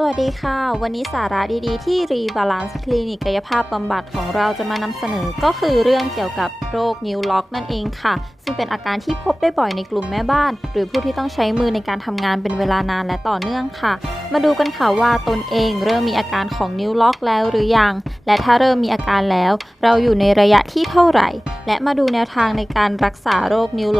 สวัสดีค่ะ วันนี้สาระดีๆ ที่รีบาลานซ์คลินิกกายภาพบำบัดของเราจะมานำเสนอก็คือเรื่องเกี่ยวกับโรคนิ้วล็อกนั่นเองค่ะ ซึ่งเป็นอาการที่พบได้บ่อยในกลุ่มแม่บ้าน หรือผู้ที่ต้องใช้มือในการทำงานเป็นเวลานานและต่อเนื่องค่ะ มาดูกันค่ะว่าตนเองเริ่มมีอาการของนิ้วล็อกแล้วหรือยัง และถ้าเริ่มมีอาการแล้ว เราอยู่ในระยะที่เท่าไหร่ และมาดูแนวทางในการรักษาโรคนิ้ว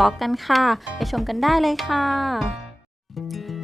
ล็อกกันค่ะ ไปชมกันได้เลยค่ะ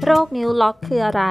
โรคนิ้วล็อกคืออะไร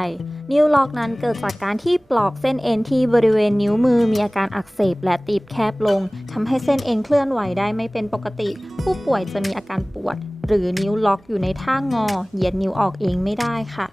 นิ้วล็อกนั้นเกิดจากการที่ปลอกเส้นเอ็นที่บริเวณนิ้วมือมีอาการอักเสบและตีบแคบลงทำให้เส้นเอ็นเคลื่อนไหวได้ไม่เป็นปกติ ผู้ป่วยจะมีอาการปวด หรือนิ้วล็อกอยู่ในท่างอเหยียดนิ้วออกเองไม่ได้ค่ะ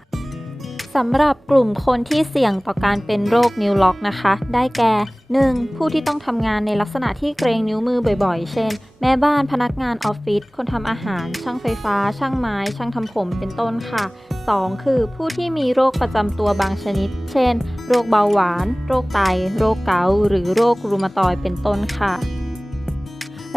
สำหรับกลุ่มคนที่เสี่ยงต่อการเป็นโรคนิ้วล็อกนะคะ ได้แก่ 1. ผู้ที่ต้องทำงานในลักษณะที่เกรงนิ้วมือบ่อยๆ เช่น แม่บ้านพนักงานออฟฟิศคนทำอาหาร ช่างไฟฟ้า ช่างไม้ ช่างทำผมเป็นต้นค่ะ 2. คือผู้ที่มีโรคประจำตัวบางชนิด เช่น โรคเบาหวาน โรคไต โรคเกาต์หรือโรครูมาตอยด์เป็นต้นค่ะ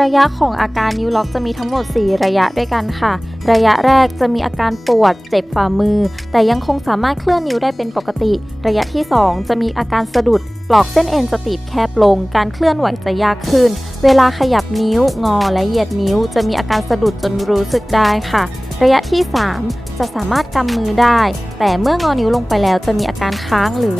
ระยะของอาการนิ้วล็อกจะมีทั้งหมด 4 ระยะด้วยกันค่ะ ระยะแรกจะมีอาการปวดเจ็บฝ่ามือ แต่ยังคงสามารถเคลื่อนนิ้วได้เป็นปกติ ระยะที่ 2 จะมีอาการสะดุดปลอกเส้นเอ็นจะตีบแคบลง การเคลื่อนไหวจะยากขึ้น เวลาขยับนิ้ว งอและเหยียดนิ้ว จะมีอาการสะดุดจนรู้สึกได้ค่ะ ระยะที่ 3 จะสามารถกำมือได้ แต่เมื่องอนิ้วลงไปแล้วจะมีอาการค้างหรือ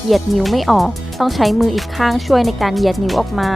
เหยียดนิ้วไม่ออก ต้องใช้มืออีกข้างช่วยในการเหยียดนิ้วออกมา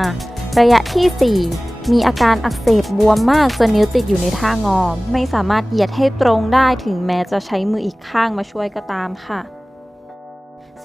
ระยะทีสี่4 มีอาการอักเสบบวมมากจนนิ้วติดอยู่ในท่างอ ไม่สามารถเหยียดให้ตรงได้ถึงแม้จะใช้มืออีกข้างมาช่วยก็ตามค่ะ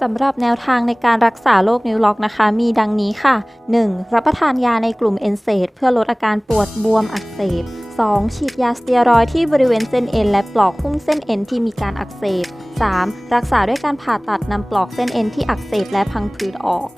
สำหรับแนวทางในการรักษาโรคนิ้วล็อกนะคะ มีดังนี้ค่ะ 1. รับประทานยาในกลุ่มเอนเซดเพื่อลดอาการปวดบวมอักเสบ 2. ฉีดยาสเตียรอยที่บริเวณเส้นเอ็นและปลอกหุ้มเส้นเอ็นที่มีการอักเสบ 3. รักษาด้วยการผ่าตัดนำปลอกเส้นเอ็นที่อักเสบและพังผืดออก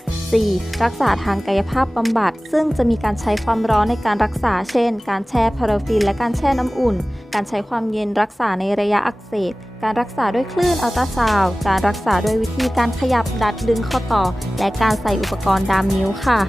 4. รักษาทางกายภาพบำบัด ซึ่งจะมีการใช้ความร้อนในการรักษา เช่น การแช่พาราฟิน และการแช่น้ำอุ่น การใช้ความเย็นรักษาในระยะอักเสบ การรักษาด้วยคลื่นอัลตราซาวด์การรักษาด้วยวิธีการขยับดัดดึงข้อต่อ และการใส่อุปกรณ์ดามนิ้วค่ะ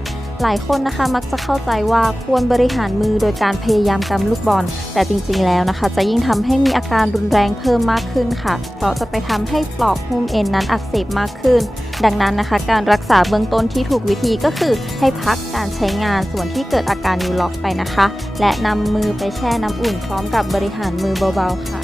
หลายคนนะคะมักจะเข้าใจว่าควรบริหารมือโดยการพยายามกำลูกบอล แต่จริงๆแล้วนะคะ จะยิ่งทำให้มีอาการรุนแรงเพิ่มมากขึ้นค่ะเพราะจะไปทำให้ปลอกหุ้มเอ็นนั้นอักเสบมากขึ้น ดังนั้นนะคะ การรักษาเบื้องต้นที่ถูกวิธีก็คือให้พักการใช้งานส่วนที่เกิดอาการนิวล็อกไปนะคะ และนำมือไปแช่น้ำอุ่นพร้อมกับบริหารมือเบาๆค่ะ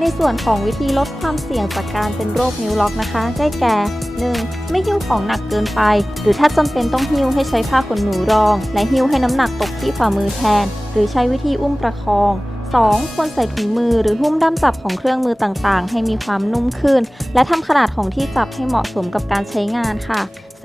ในส่วนของวิธีลดความเสี่ยงจากการเป็นโรคนิ้วล็อกนะคะ ได้แก่ 1. ไม่หิ้วของหนักเกินไป หรือถ้าจำเป็นต้องหิ้วให้ใช้ผ้าขนหนูรอง และหิ้วให้น้ำหนักตกที่ฝ่ามือแทน หรือใช้วิธีอุ้มประคอง 2. ควรใส่ถุงมือหรือหุ้มด้ามจับของเครื่องมือต่างๆ ให้มีความนุ่มขึ้น และทำขนาดของที่จับให้เหมาะสมกับการใช้งานค่ะ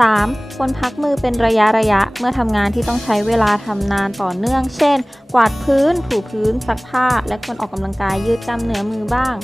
3. ควรพักมือเป็นระยะระยะ เมื่อทำงานที่ต้องใช้เวลาทำนานต่อเนื่อง เช่น กวาดพื้น ถูพื้น ซักผ้า และควรออกกำลังกายยืดกล้ามเนื้อมือบ้าง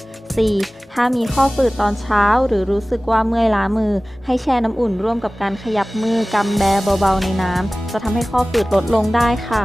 4. ถ้ามีข้อฝืดตอนเช้า หรือรู้สึกว่าเมื่อยล้ามือ ให้แช่น้ำอุ่นร่วมกับการขยับมือกำแบเบาๆในน้ำจะทำให้ข้อฝืดลดลงได้ค่ะ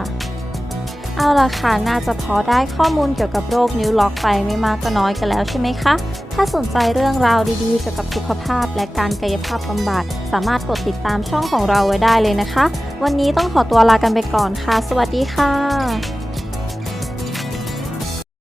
เอาล่ะค่ะ น่าจะพอได้ข้อมูลเกี่ยวกับโรคนิ้วล็อกไปไม่มากก็น้อยกันแล้วใช่ไหมคะ ถ้าสนใจเรื่องราวดีๆเกี่ยวกับสุขภาพและการกายภาพบำบัด สามารถกดติดตามช่องของเราไว้ได้เลยนะคะ วันนี้ต้องขอตัวลากันไปก่อนค่ะ สวัสดีค่ะ